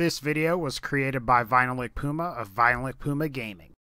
This video was created by Vinylic Puma of Vinylic Puma Gaming.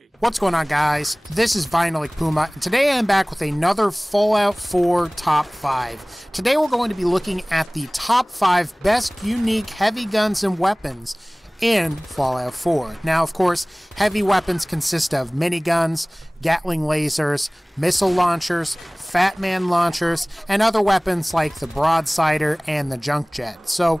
What's going on, guys? This is Vinylic Puma, and today I'm back with another Fallout 4 Top 5. Today we're going to be looking at the top 5 best unique heavy guns and weapons in Fallout 4. Now, of course, heavy weapons consist of miniguns, Gatling lasers, missile launchers, Fat Man launchers, and other weapons like the Broadsider and the Junk Jet. So,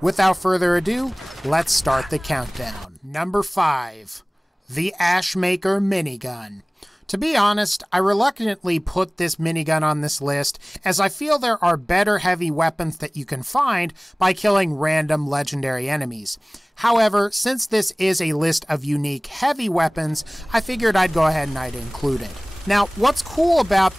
without further ado, let's start the countdown. Number 5. The Ashmaker Minigun. To be honest, I reluctantly put this minigun on this list as I feel there are better heavy weapons that you can find by killing random legendary enemies. However, since this is a list of unique heavy weapons, I figured I'd go ahead and I'd include it. Now, what's cool about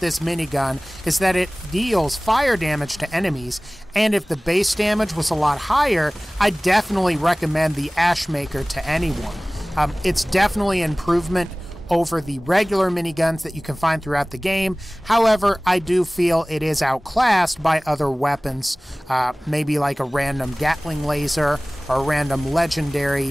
this minigun is that it deals fire damage to enemies, and if the base damage was a lot higher, I definitely recommend the Ashmaker to anyone. Um, it's definitely an improvement over the regular miniguns that you can find throughout the game. However, I do feel it is outclassed by other weapons, uh, maybe like a random Gatling laser or a random legendary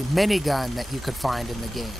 minigun that you could find in the game.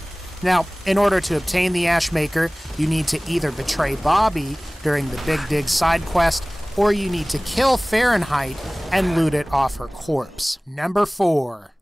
Now, in order to obtain the Ashmaker, you need to either betray Bobby during the Big Dig side quest, or you need to kill Fahrenheit and loot it off her corpse. Number 4.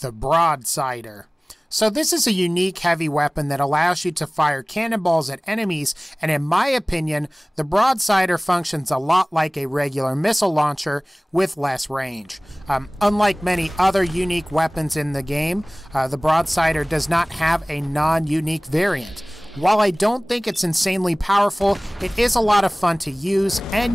The Broadsider. So this is a unique heavy weapon that allows you to fire cannonballs at enemies, and in my opinion, the Broadsider functions a lot like a regular missile launcher with less range. Um, unlike many other unique weapons in the game, uh, the Broadsider does not have a non-unique variant. While I don't think it's insanely powerful, it is a lot of fun to use, and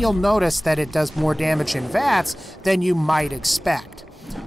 you'll notice that it does more damage in VATS than you might expect.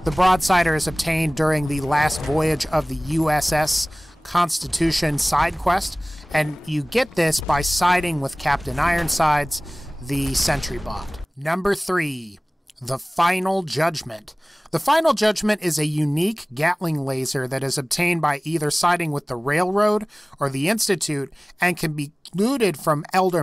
The Broadsider is obtained during the last voyage of the USS Constitution side quest, and you get this by siding with Captain Ironsides, the sentry bot. Number 3. The Final Judgment. The Final Judgment is a unique Gatling laser that is obtained by either siding with the Railroad or the Institute and can be looted from Elder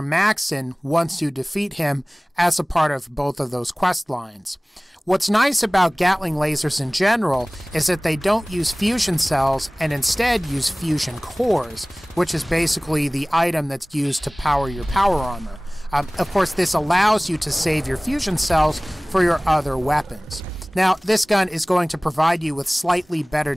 Maxson once you defeat him as a part of both of those quest lines. What's nice about Gatling lasers in general is that they don't use fusion cells and instead use fusion cores, which is basically the item that's used to power your power armor. Um, of course, this allows you to save your fusion cells for your other weapons. Now, this gun is going to provide you with slightly better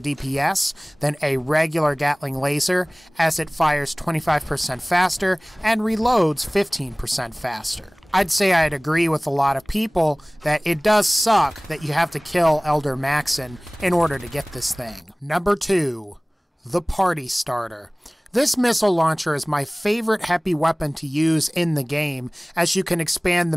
DPS than a regular Gatling laser, as it fires 25% faster and reloads 15% faster. I'd say I'd agree with a lot of people that it does suck that you have to kill Elder Maxson in order to get this thing. Number two, the Party Starter. This missile launcher is my favorite heavy weapon to use in the game, as you can expand the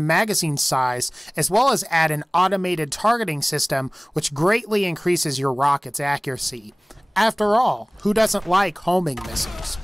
magazine size, as well as add an automated targeting system, which greatly increases your rocket's accuracy. After all, who doesn't like homing missiles?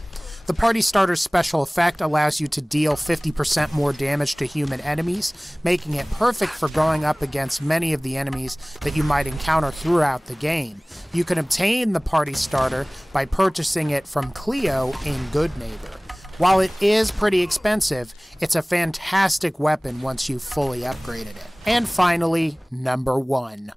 The Party Starter's special effect allows you to deal 50% more damage to human enemies, making it perfect for going up against many of the enemies that you might encounter throughout the game. You can obtain the Party Starter by purchasing it from Cleo in Goodneighbor. While it is pretty expensive, it's a fantastic weapon once you've fully upgraded it. And finally, number one,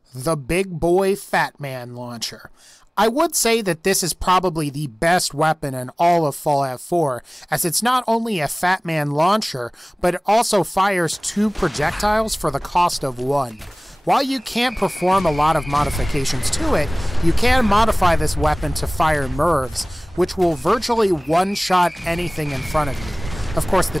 the Big Boy Fat Man Launcher. I would say that this is probably the best weapon in all of Fallout 4, as it's not only a Fat Man launcher, but it also fires two projectiles for the cost of one. While you can't perform a lot of modifications to it, you can modify this weapon to fire MIRVs, which will virtually one-shot anything in front of you. Of course, the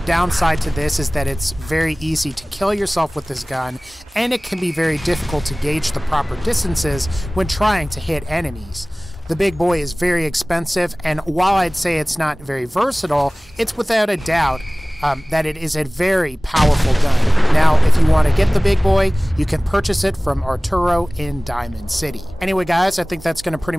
downside to this is that it's very easy to kill yourself with this gun, and it can be very difficult to gauge the proper distances when trying to hit enemies. The big boy is very expensive, and while I'd say it's not very versatile, it's without a doubt um, that it is a very powerful gun. Now, if you want to get the big boy, you can purchase it from Arturo in Diamond City. Anyway, guys, I think that's going to pretty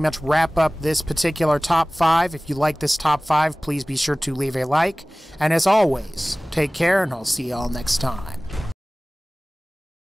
much wrap up this particular top five. If you like this top five, please be sure to leave a like. And as always, take care, and I'll see y'all next time.